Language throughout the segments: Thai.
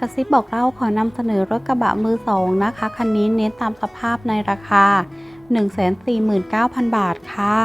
กระซิบบอกเล่าขอนำเสนอรถกระบะมือสองนะคะคันนี้เน้นตามสภาพในราคา 149,000 บาทค่ะ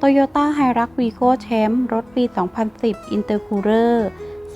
Toyota h i r u x Vigo Champ รถปี 2010 Intercooler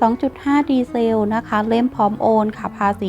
2.5 ดีเซลนะคะ เล่มพร้อมโอนค่ะภาษี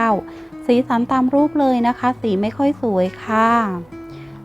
69 สีสันตามรูปเลยนะคะ สีไม่ค่อยสวยค่ะ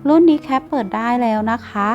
รุ่นนี้แคปเปิดได้แล้วนะคะ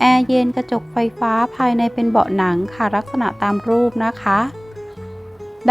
แอร์เย็นกระจกไฟฟ้าภายในเป็นเบาะหนังค่ะลักษณะตามรูปนะคะ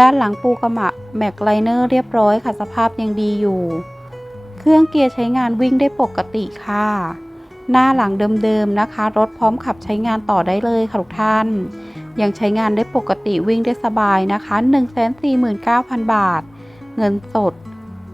ด้านหลังปูกระมะแม็กไลเนอร์เรียบร้อยค่ะสภาพยังดีอยู่ เครื่องเกียร์ใช้งานวิ่งได้ปกติค่ะ หน้าหลังเดิมๆนะคะ รถพร้อมขับใช้งานต่อได้เลยค่ะทุกท่าน ยังใช้งานได้ปกติวิ่งได้สบายนะคะ 149,000 บาท เงินสด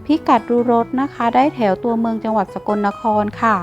พิกัดดูรถนะคะ ได้แถวตัวเมืองจังหวัดสกลนครค่ะ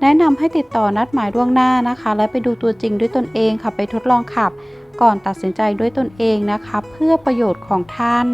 แนะนำให้ติดต่อนัดหมายล่วงหน้านะคะ และไปดูตัวจริงด้วยตนเองค่ะไปทดลองขับ ก่อนตัดสินใจด้วยตนเองนะคะ เพื่อประโยชน์ของท่าน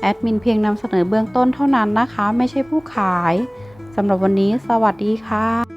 แอดมินเพียงนำเสนอเบื้องต้นเท่านั้นนะคะ ไม่ใช่ผู้ขายสำหรับวันนี้ สวัสดีค่ะ